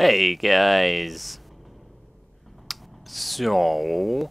Hey guys. So,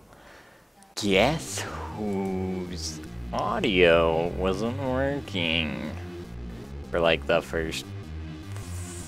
guess whose audio wasn't working for like the first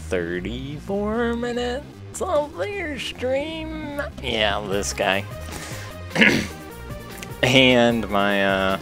34 minutes of their stream? Yeah, this guy. and my, uh,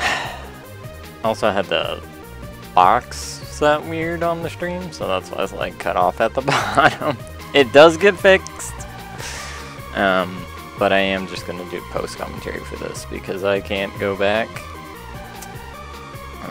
also had the box that weird on the stream, so that's why it's like cut off at the bottom. it does get fixed. Um, but I am just gonna do post commentary for this because I can't go back.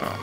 Um,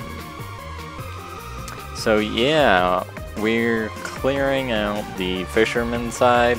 so yeah, we're clearing out the fisherman side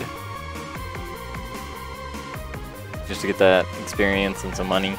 just to get that experience and some money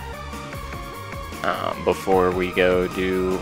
um, before we go do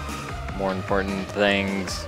more important things.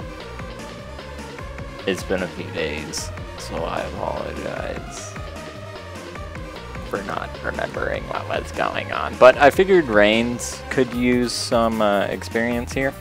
It's been a few days, so I apologize for not remembering what was going on. But I figured Reigns could use some uh, experience here.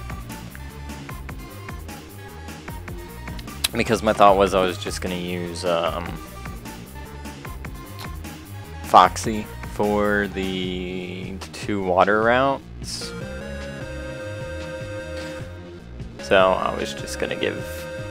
Because my thought was I was just going to use um, Foxy for the two water routes. So I was just gonna give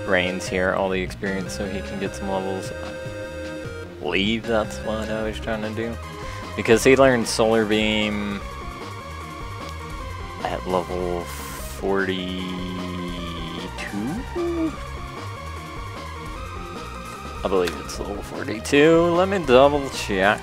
Reigns here all the experience so he can get some levels. I believe that's what I was trying to do. Because he learned Solar Beam at level 42? I believe it's level 42. Let me double check.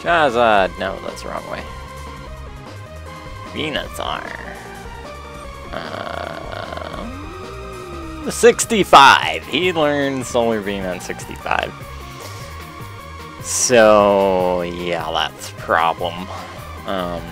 Charizard. No, that's the wrong way. Venusaur. 65. He learned Solar Beam on 65. So, yeah, that's a problem. Um,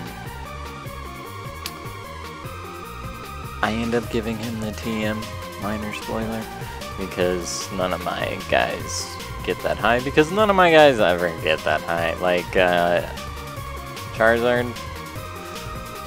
I end up giving him the TM minor spoiler because none of my guys get that high because none of my guys ever get that high. Like, uh, Charizard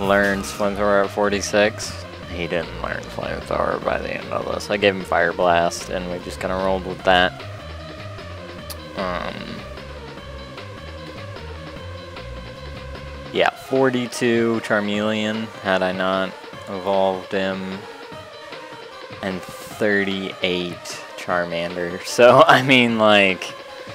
learns Flamethrower at 46 he didn't learn Flamethrower by the end of this. I gave him Fire Blast, and we just kind of rolled with that. Um, yeah, 42 Charmeleon, had I not evolved him, and 38 Charmander. So, I mean, like,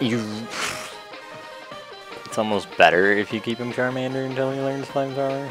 you... It's almost better if you keep him Charmander until he learns Flamethrower.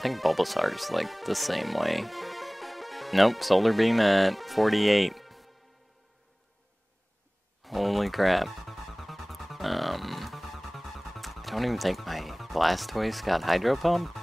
I think Bulbasaur's like the same way. Nope, Solar Beam at 48. Holy crap. Um, I don't even think my Blastoise got Hydro Pump.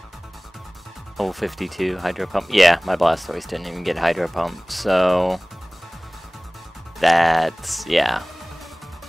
Oh, 52 Hydro Pump. Yeah, my Blastoise didn't even get Hydro Pump, so... That's, yeah.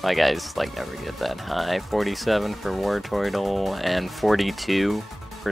My guys, like, never get that high. 47 for Wartortle and 42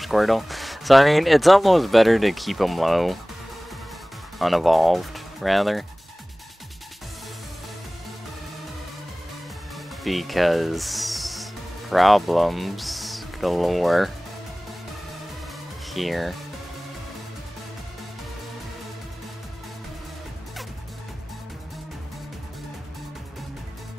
for Squirtle. So, I mean, it's almost better to keep them low. Unevolved, rather. Because problems galore here.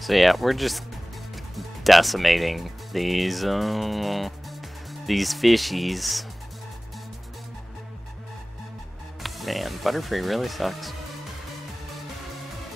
So yeah, we're just decimating these. Uh, these fishies. Man, Butterfree really sucks.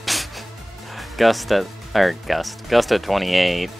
Gust at, or Gust, Gust at 28.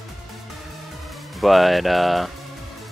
But, uh,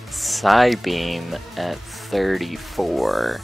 Psybeam at 34.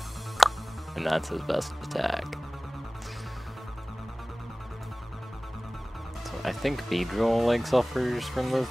And that's his best attack. So I think Beedrill like suffers from the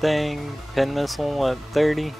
thing. Pin Missile at 30.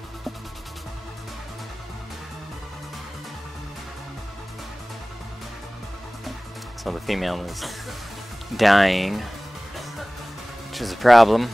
So the female is dying, which is a problem.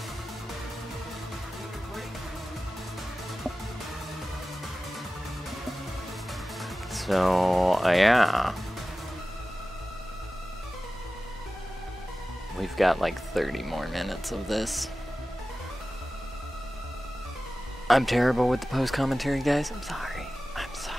So, uh, yeah. We've got like 30 more minutes of this. I'm terrible with the post commentary, guys. I'm sorry. I'm sorry.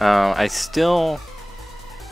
Uh, I still...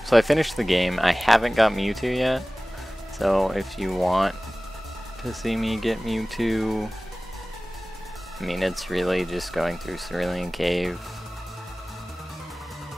So I finished the game. I haven't got Mewtwo yet. So if you want to see me get Mewtwo... I mean, it's really just going through Cerulean Cave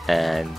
and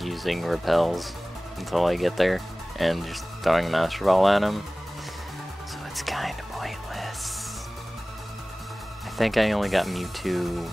using repels until I get there and just throwing a Master Ball at him. So it's kind of pointless. I think I only got Mewtwo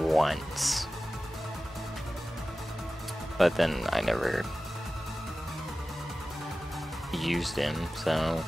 once. But then I never used him, so...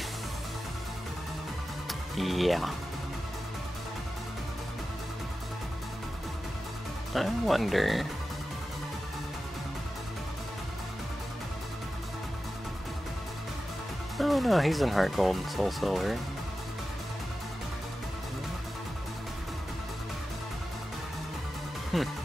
yeah. I wonder... Oh no, he's in Heart Gold and Soul Silver. Hmm.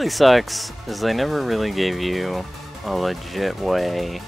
Really sucks is they never really gave you a legit way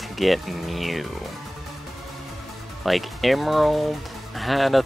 to get Mew. Like Emerald had a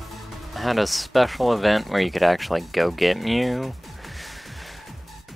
had a special event where you could actually go get Mew.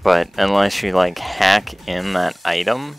But unless you like hack in that item,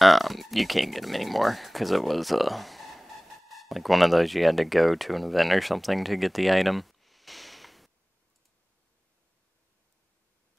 um, you can't get them anymore because it was a uh, like one of those you had to go to an event or something to get the item.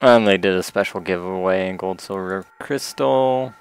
And they did a special giveaway in Gold, Silver, Crystal.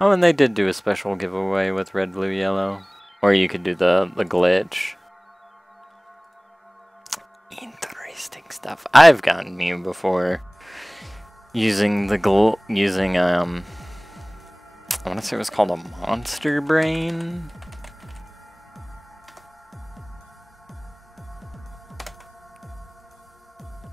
Oh, and they did do a special giveaway with Red, Blue, Yellow. Or you could do the, the glitch. Interesting stuff. I've gotten Mew before. Using the gl using, um... I want to say it was called a Monster Brain?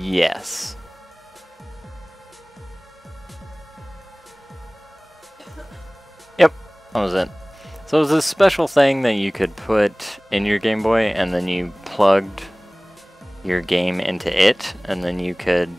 Yes. Yep, that was it. So it was a special thing that you could put in your Game Boy and then you plugged your game into it and then you could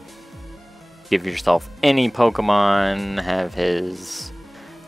give yourself any Pokemon, have his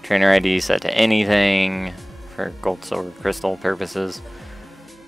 trainer ID set to anything for gold, silver, crystal purposes.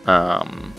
Um,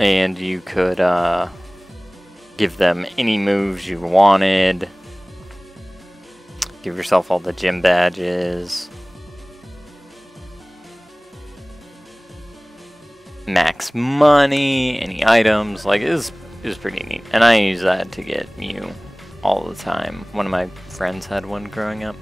and you could uh, give them any moves you wanted. Give yourself all the gym badges. Max money, any items, like it was, it was pretty neat. And I use that to get Mew all the time. One of my friends had one growing up.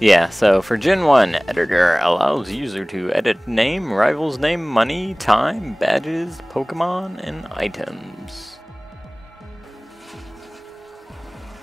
Yeah, so for Gen 1, editor allows user to edit name, rival's name, money, time, badges, Pokemon, and items.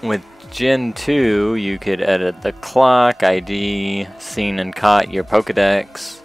With Gen 2, you could edit the clock, ID, seen and caught, your Pokedex,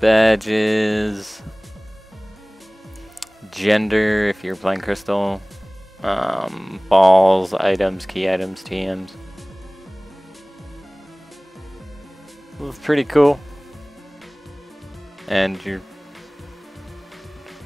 badges, gender if you're playing Crystal, um, balls, items, key items, TMs. Pretty cool. And you're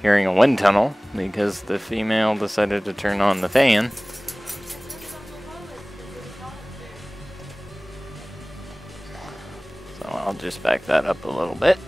hearing a wind tunnel because the female decided to turn on the fan. So I'll just back that up a little bit.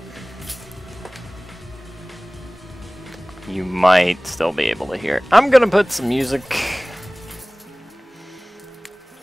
You might still be able to hear it. I'm going to put some music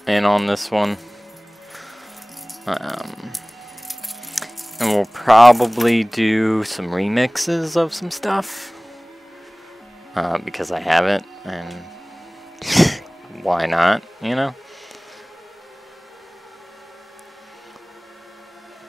in on this one. Um, and we'll probably do some remixes of some stuff. Uh, because I haven't, and why not, you know?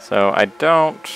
So I don't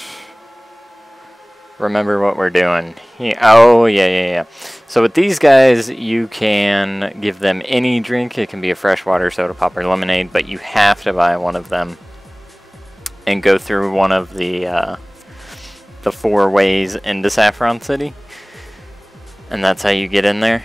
remember what we're doing. He, oh, yeah, yeah, yeah. So with these guys, you can give them any drink. It can be a freshwater soda pop or lemonade, but you have to buy one of them and go through one of the uh, the four ways into Saffron City. And that's how you get in there.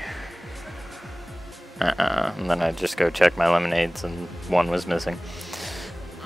Uh-uh. And then I just go check my lemonades and one was missing.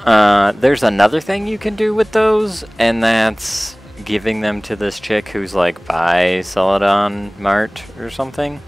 Uh, there's another thing you can do with those, and that's giving them to this chick who's like by Celadon Mart or something.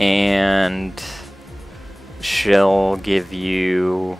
And she'll give you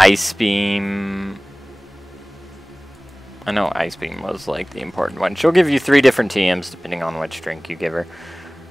Ice Beam. I know Ice Beam was like the important one. She'll give you three different TMs depending on which drink you give her.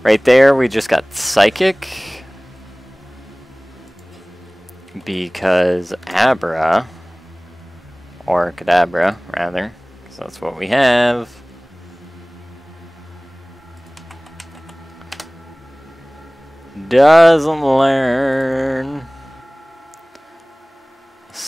Right there, we just got Psychic. Because Abra, or Kadabra, rather, because that's what we have. Doesn't learn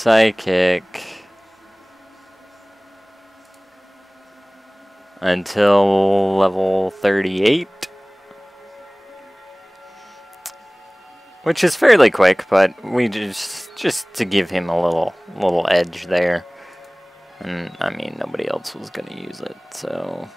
Psychic until level 38. Which is fairly quick, but we just just to give him a little little edge there. And I mean nobody else was gonna use it, so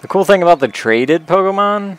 the cool thing about the traded Pokemon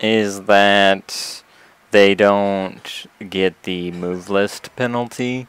is that they don't get the move list penalty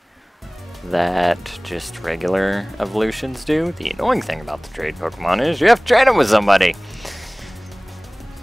that just regular evolutions do. The annoying thing about the trade Pokemon is you have to trade them with somebody.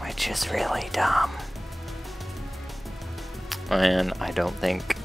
Which is really dumb. And I don't think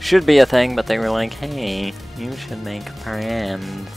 should be a thing, but they were like, hey, you should make friends.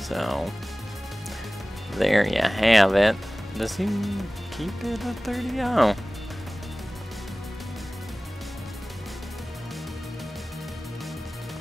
So, there you have it. Does he keep it at 30? Oh.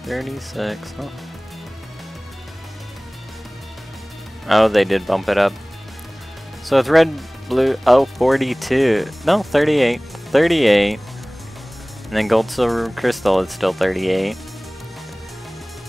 Thirty-six. Huh? Oh, they did bump it up. So it's red, blue. Oh, 42. No, 38. 38. And then gold, silver, crystal is still 38.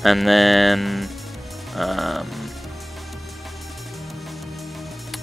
And then um,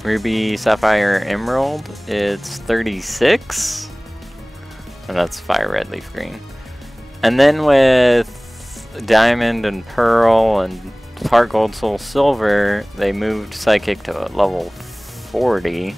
ruby, sapphire, emerald. It's 36. And that's fire red, leaf green. And then with diamond and pearl and heart gold soul silver, they moved psychic to level 40.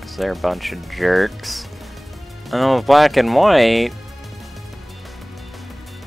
Because they're a bunch of jerks. And then with black and white,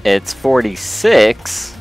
it's 46.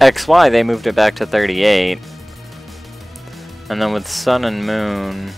XY, they moved it back to 38. And then with sun and moon,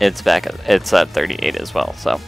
it's back at, it's at 38 as well, so.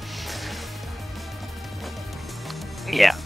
Yeah.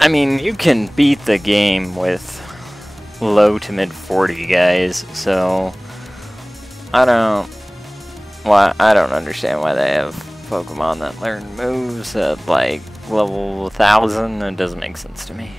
I mean, you can beat the game with low to mid 40 guys, so I don't why I don't understand why they have Pokemon that learn moves at like level 1000. It doesn't make sense to me.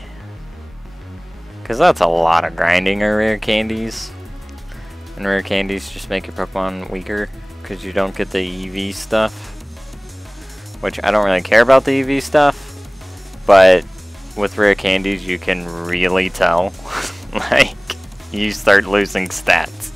Cause that's a lot of grinding or rare candies. And rare candies just make your Pokemon weaker because you don't get the EV stuff. Which I don't really care about the EV stuff, but with rare candies you can really tell. like, you start losing stats.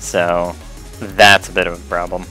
So, that's a bit of a problem.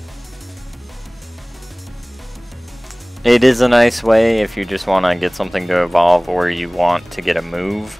It is a nice way if you just want to get something to evolve or you want to get a move.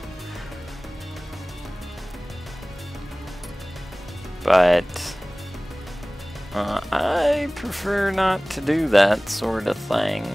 But uh, I prefer not to do that sort of thing.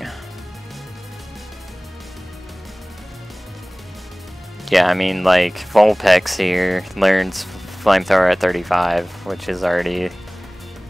Yeah, I mean, like, Vulpix here learns Flamethrower at 35, which is already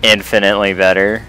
infinitely better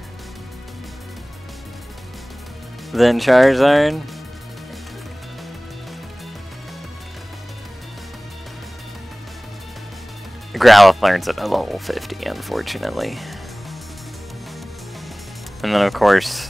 than Charizard. Growlithe learns at a level 50, unfortunately. And then, of course,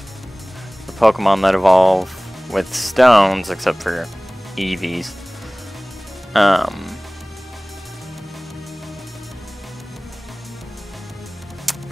the Pokemon that evolve with stones, except for Eevees, um,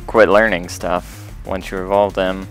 quit learning stuff once you evolve them.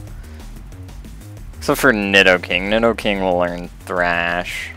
Except for Nidoking. Nidoking will learn Thrash.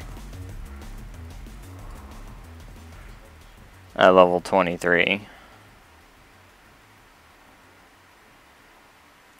At level 23.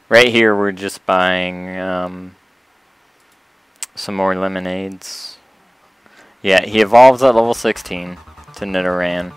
Right here we're just buying um, some more lemonades. Yeah, he evolves at level 16 to Nidoran.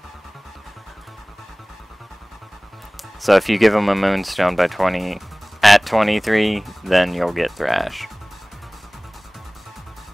So if you give him a Moonstone by 20, at 23, then you'll get Thrash.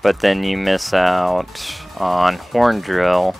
But then you miss out on Horn Drill,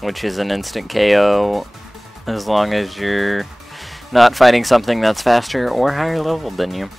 which is an instant KO as long as you're not fighting something that's faster or higher leveled than you.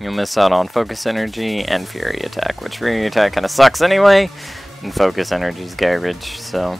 You'll miss out on Focus Energy and Fury Attack, which Fury Attack kind of sucks anyway, and Focus Energy's garbage, so...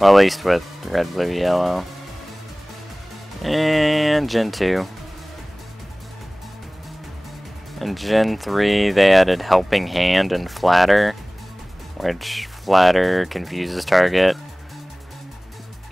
Well, at least with Red, Blue, Yellow. And Gen 2. In Gen 3, they added Helping Hand and Flatter, which Flatter confuses target,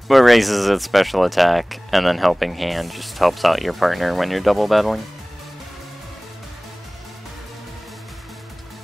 but raises its special attack, and then Helping Hand just helps out your partner when you're double battling.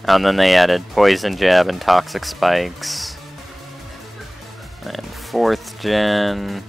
And then they added Poison Jab and Toxic Spikes. And 4th gen...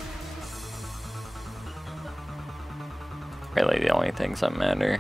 Really the only things that matter.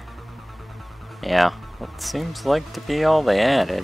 Yeah, it seems like to be all they added.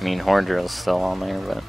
I mean, Horn Drill's still on there, but...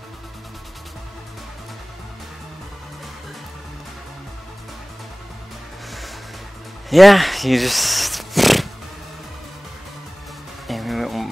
Yeah, you just...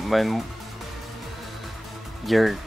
When your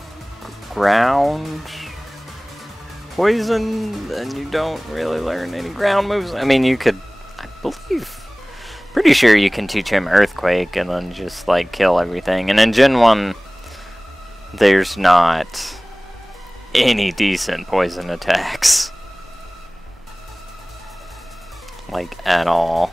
ground poison, and you don't really learn any ground moves. I mean, you could, I believe, pretty sure you can teach him Earthquake and then just, like, kill everything. And in Gen 1, there's not any decent poison attacks. Like, at all.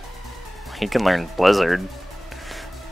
He can learn Blizzard.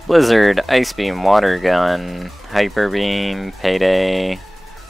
Blizzard, Ice Beam, Water Gun, Hyper Beam, Payday,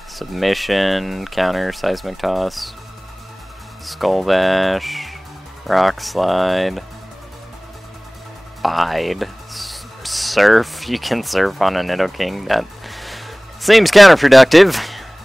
Submission, Counter, Seismic Toss, Skull Bash, Rock Slide, Bide, Surf, you can surf on a Nidoking, that seems counterproductive.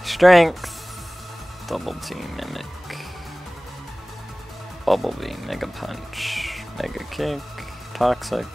Strength, Double Team Mimic, Bubble Beam, Mega Punch, Mega Kick, Toxic.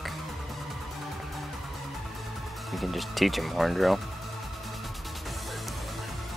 You can just teach him Horn Drill.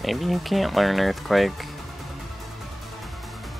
Maybe he can't learn Earthquake.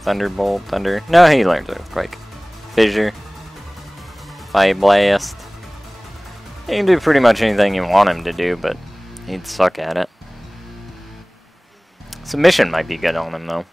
Thunderbolt, Thunder. No, he learns Earthquake. Fissure. Fire Blast. He can do pretty much anything you want him to do, but he'd suck at it. Submission might be good on him, though.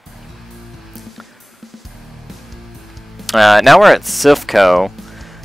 Uh, now we're at Silph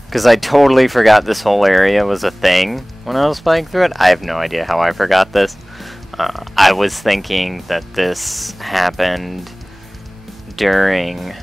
because I totally forgot this whole area was a thing when I was playing through it. I have no idea how I forgot this. Uh, I was thinking that this happened during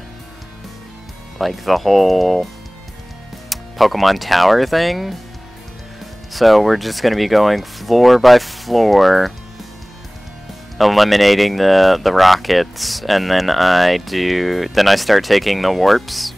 like the whole Pokemon Tower thing. So we're just going to be going floor by floor, eliminating the, the rockets, and then I do, then I start taking the warps.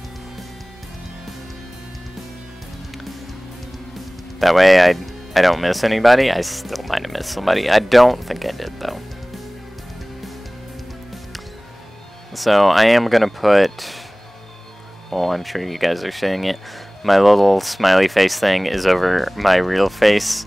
That way I I don't miss anybody. I still might have missed somebody. I don't think I did, though. So I am to put... Well, I'm sure you guys are seeing it. My little smiley face thing is over my real face.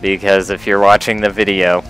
Because if you're watching the video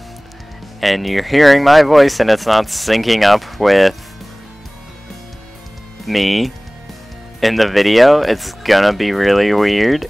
and you're hearing my voice and it's not syncing up with me in the video, it's gonna be really weird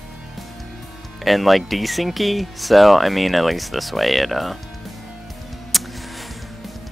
and like desyncy. So I mean, at least this way it uh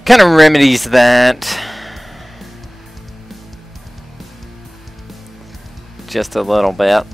kind of remedies that. Just a little bit.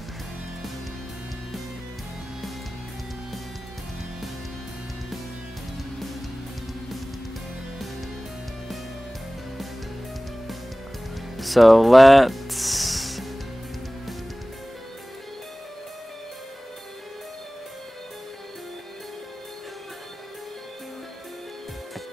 So let's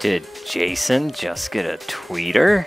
Did Jason just get a tweeter?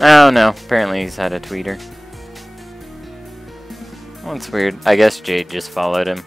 Oh no, apparently he's had a tweeter. That's weird. I guess Jade just followed him.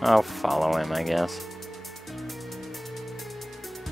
I'll follow him, I guess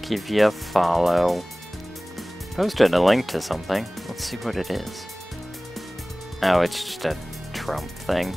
give you a follow. Posted a link to something. Let's see what it is. Oh, it's just a Trump thing.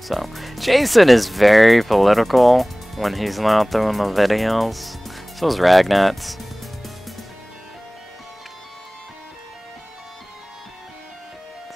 So, Jason is very political when he's not doing the videos. So is Ragnats.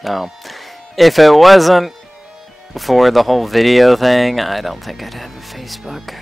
So, if it wasn't for the whole video thing, I don't think I'd have a Facebook.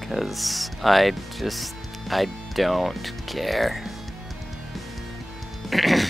Because I just, I don't care.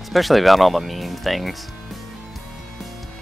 Especially about all the meme things.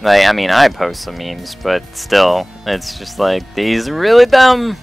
Like, I mean, I post some memes, but still, it's just like, these are really dumb.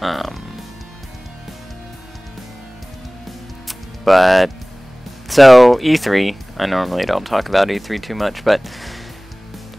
Um, but, so, E3, I normally don't talk about E3 too much, but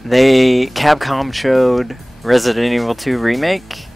they, Capcom showed Resident Evil 2 Remake.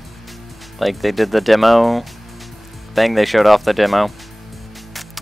Like, they did the demo thing, they showed off the demo.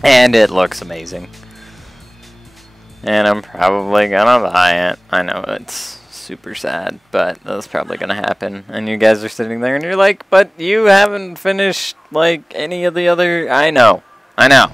And it looks amazing. And I'm probably gonna buy it. I know it's super sad, but that's probably gonna happen. And you guys are sitting there and you're like, but you haven't finished, like, any of the other... I know. I know.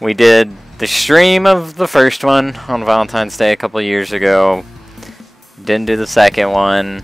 We did the stream of the first one on Valentine's Day a couple years ago. Didn't do the second one.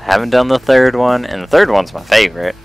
Haven't done the third one, and the third one's my favorite.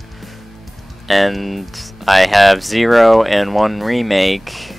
And I have Zero and one remake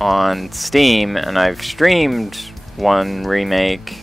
on Steam, and I've streamed one remake.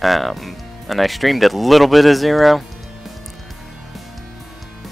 Um, and I streamed a little bit of Zero,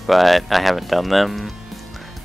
but I haven't done them.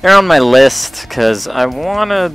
They're on my list because I want to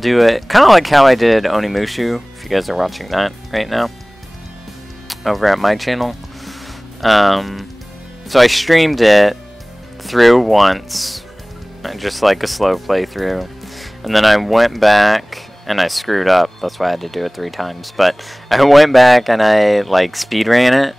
do it kind of like how I did Onimusha, if you guys are watching that right now, over at my channel. Um, so I streamed it through once, just like a slow playthrough. And then I went back and I screwed up. That's why I had to do it three times. But I went back and I like speed ran it.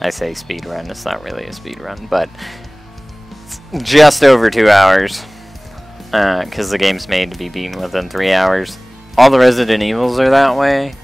I say speed run, it's not really a speed run, but just over two hours. Because uh, the game's made to be beaten within three hours. All the Resident Evils are that way,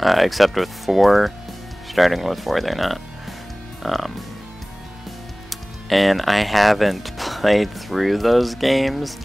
uh, except with four. Starting with four, they're not. Um, and I haven't played through those games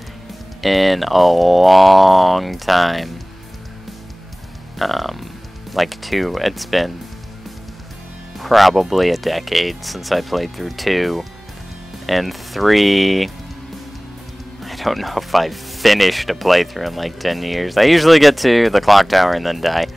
in a long time. Um, like two, it's been probably a decade since I played through two. And three, I don't know if I've finished a playthrough in like 10 years. I usually get to the clock tower and then die.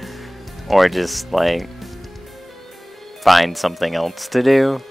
Or just like find something else to do.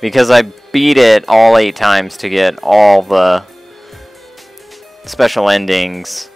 Because I beat it all eight times to get all the special endings.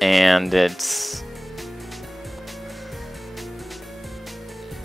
And it's...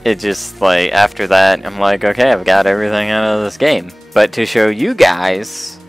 It just, like, after that, I'm like, okay, I've got everything out of this game. But to show you guys,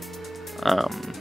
um,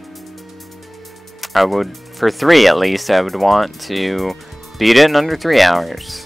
I would, for three at least, I would want to beat it in under three hours.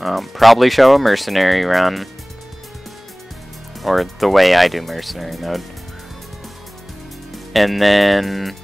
Um, probably show a mercenary run. Or the way I do mercenary mode. And then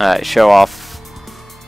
uh, show off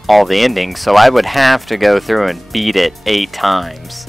all the endings. So I would have to go through and beat it eight times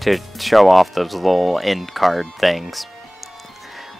to show off those little end card things.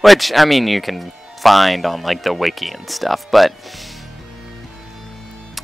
Which, I mean, you can find on like the wiki and stuff. But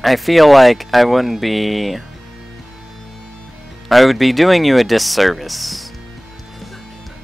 I feel like I wouldn't be I would be doing you a disservice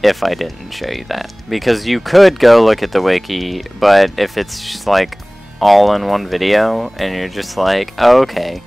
if I didn't show you that. Because you could go look at the wiki, but if it's just like all in one video and you're just like, okay,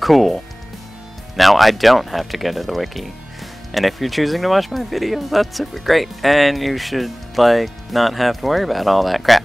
cool. Now I don't have to go to the wiki. And if you're choosing to watch my video, that's super great. And you should like not have to worry about all that crap.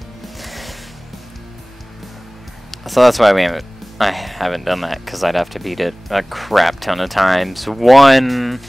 So that's why we haven't I haven't done that because I'd have to beat it a crap ton of times. One,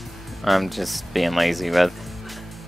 I'm just being lazy with.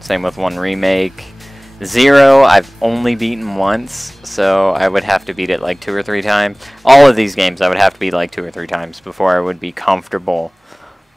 Same with one remake. Zero, I've only beaten once, so I would have to beat it like two or three times. All of these games I would have to beat like two or three times before I would be comfortable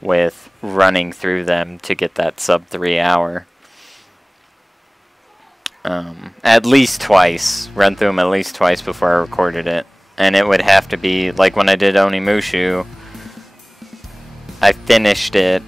with running through them to get that sub three hour. Um, at least twice. Run through them at least twice before I recorded it and it would have to be like when I did Onimusha, I finished it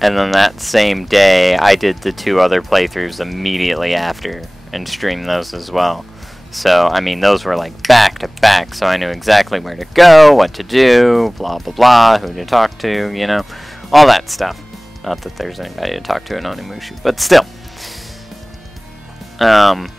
And then that same day, I did the two other playthroughs immediately after and streamed those as well. So, I mean, those were like back to back, so I knew exactly where to go, what to do, blah blah blah, who to talk to, you know, all that stuff. Not that there's anybody to talk to in Onimusha, but still. Um,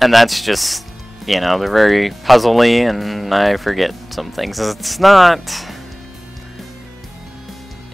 and that's just, you know, they're very puzzly, and I forget some things. It's not.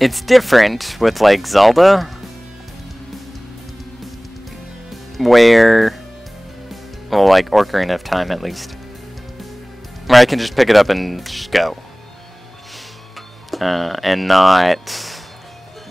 It's different with like Zelda, where well, like Ocarina of Time at least. Where I can just pick it up and just go. Uh, and not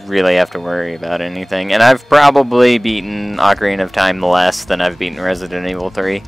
really have to worry about anything. And I've probably beaten Ocarina of Time less than I've beaten Resident Evil 3.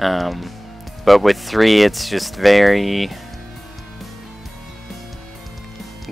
Um, but with 3, it's just very...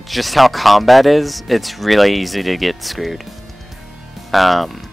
Just how combat is, it's really easy to get screwed. Um,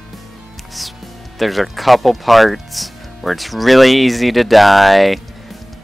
there's a couple parts where it's really easy to die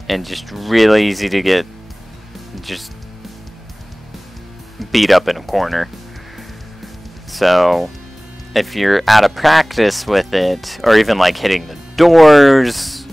and just really easy to get just beat up in a corner. So if you're out of practice with it, or even like hitting the doors,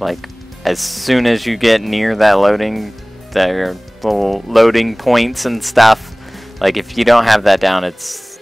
like as soon as you get near that loading, their little loading points and stuff, like if you don't have that down, it's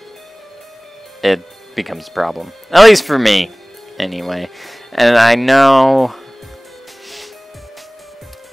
it becomes a problem. At least for me, anyway. And I know,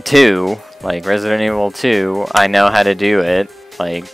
2, like Resident Evil 2, I know how to do it. Like,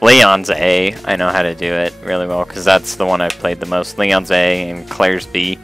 Leon's A, I know how to do it really well, because that's the one I've played the most. Leon's A and Claire's B.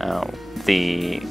Uh, the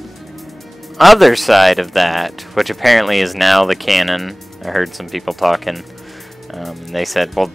other side of that, which apparently is now the canon, I heard some people talking, um, and they said, well,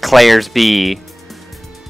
Claire's B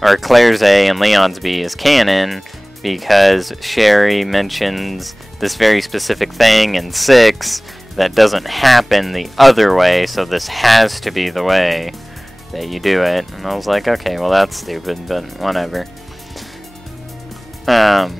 or Claire's A and Leon's B is canon because Sherry mentions this very specific thing in 6 that doesn't happen the other way, so this has to be the way that you do it. And I was like, okay, well that's stupid, but whatever. Um,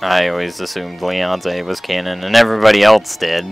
I always assumed Leon's A was canon, and everybody else did.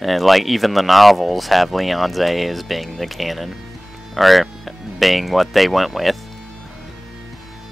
And like even the novels have Leon's A as being the canon, or being what they went with.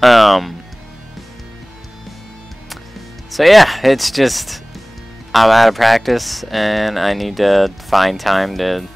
Um. So yeah, it's just I'm out of practice, and I need to find time to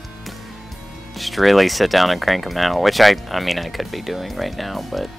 just really sit down and crank them out, which I, I mean, I could be doing right now, but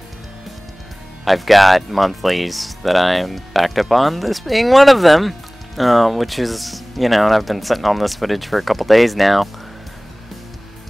I've got monthlies that I'm backed up on, this being one of them, uh, which is, you know, I've been sitting on this footage for a couple days now.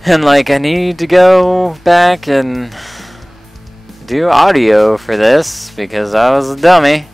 And like I need to go back and do audio for this because I was a dummy.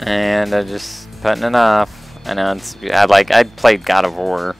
And I just putting it off. I know it's I like I played God of War.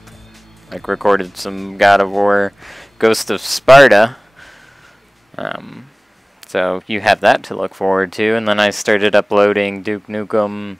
Like recorded some God of War Ghost of Sparta. Um so you have that to look forward to and then I started uploading Duke Nukem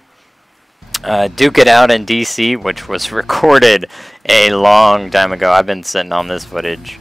uh, Duke It Out in DC, which was recorded a long time ago. I've been sitting on this footage.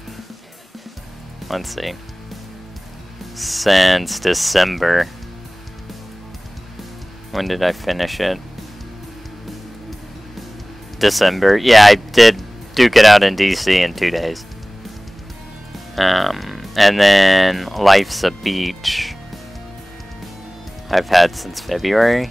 Let's see. Since December. When did I finish it? December. Yeah, I did Duke It Out in DC in two days. Um, and then Life's a Beach. I've had since February.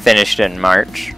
finished in March.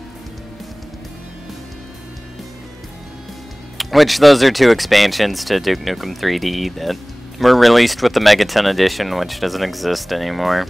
Which those are two expansions to Duke Nukem 3D that were released with the Megaton Edition, which doesn't exist anymore.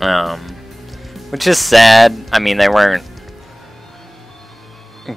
Um, which is sad. I mean, they weren't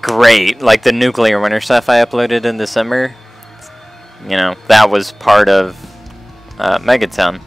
great. Like the Nuclear Winter stuff I uploaded in December, you know, that was part of uh, Megaton.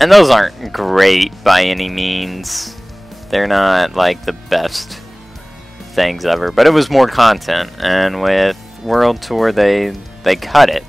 And those aren't great by any means. They're not like the best things ever, but it was more content. And with World Tour, they they cut it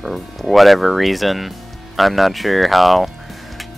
for whatever reason. I'm not sure how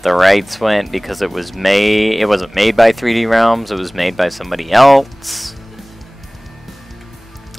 the rights went because it was made it wasn't made by 3D Realms, it was made by somebody else.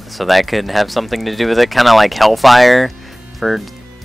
So that could have something to do with it, kind of like Hellfire for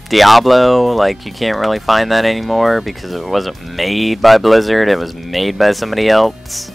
Diablo, like you can't really find that anymore because it wasn't made by Blizzard, it was made by somebody else.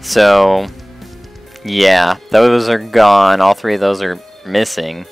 So, yeah, those are gone. All three of those are missing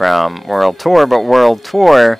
from World Tour, but World Tour,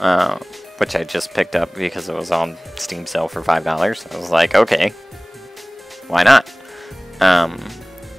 uh, which I just picked up because it was on Steam sale for $5. I was like, okay, why not? Um,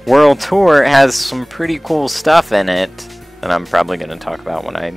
World Tour has some pretty cool stuff in it that I'm probably going to talk about when I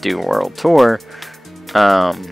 do World Tour. Um,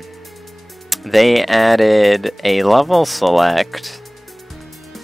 they added a level select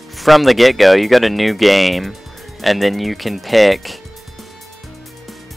from the get-go. You got a new game, and then you can pick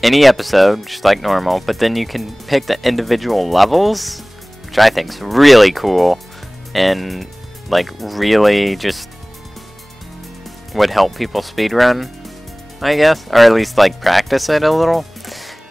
any episode, just like normal, but then you can pick the individual levels, which I think is really cool, and like really just would help people speedrun, I guess, or at least like practice it a little.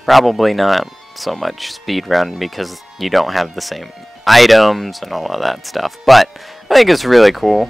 Probably not so much speedrun because you don't have the same items and all of that stuff, but I think it's really cool.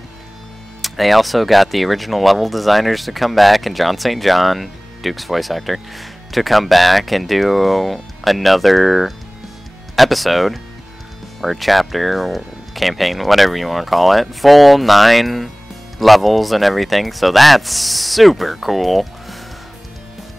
They also got the original level designers to come back and John St. John, Duke's voice actor, to come back and do another episode or chapter or campaign, whatever you want to call it. Full nine levels and everything, so that's super cool.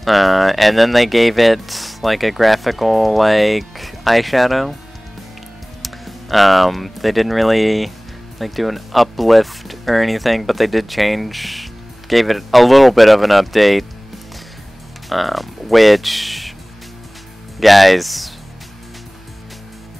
Uh, and then they gave it like a graphical like eyeshadow. Um, they didn't really like do an uplift or anything, but they did change, gave it a little bit of an update, um, which, guys,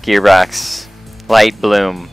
Gearbox, Light Bloom,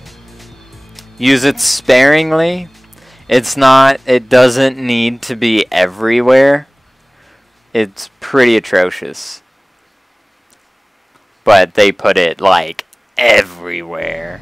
use it sparingly. It's not, it doesn't need to be everywhere. It's pretty atrocious. But they put it, like, everywhere.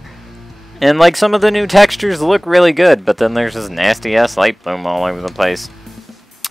And like some of the new textures look really good, but then there's this nasty ass light bloom all over the place.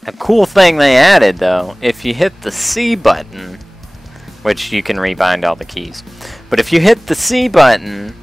A cool thing they added though, if you hit the C button, which you can rebind all the keys, but if you hit the C button,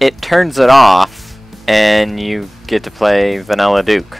it turns it off and you get to play Vanilla Duke.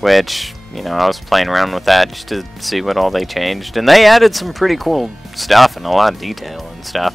Which, you know, I was playing around with that just to see what all they changed. And they added some pretty cool stuff and a lot of detail and stuff.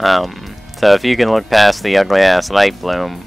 Um, so if you can look past the ugly ass light bloom,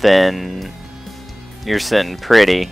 then you're sitting pretty.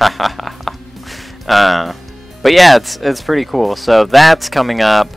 uh, but yeah, it's it's pretty cool. So that's coming up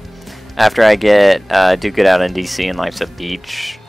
after I get uh, Duke It Out in DC and Life's a Beach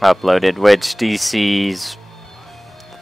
uploaded, which DC's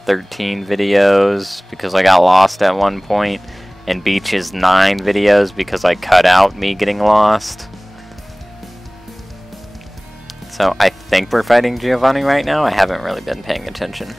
13 videos because I got lost at one point and Beach's 9 videos because I cut out me getting lost. So I think we're fighting Giovanni right now. I haven't really been paying attention.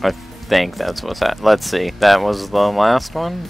I think that's what's that. Let's see. That was the last one?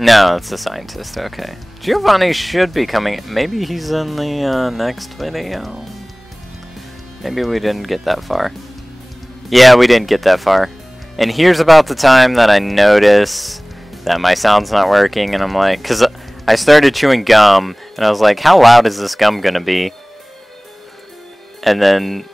No, it's the scientist. Okay. Giovanni should be coming. Maybe he's in the uh, next video. Maybe we didn't get that far. Yeah, we didn't get that far. And here's about the time that I notice that my sound's not working, and I'm like, because I started chewing gum, and I was like, how loud is this gum gonna be? And then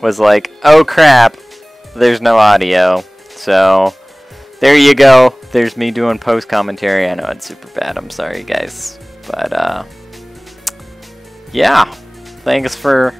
was like, oh crap, there's no audio. So there you go. There's me doing post commentary. I know it's super bad. I'm sorry, guys. But uh, yeah, thanks for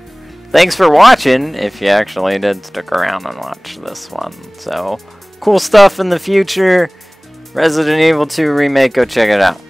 thanks for watching. If you actually did stick around and watch this one, so cool stuff in the future. Resident Evil 2 remake. Go check it out.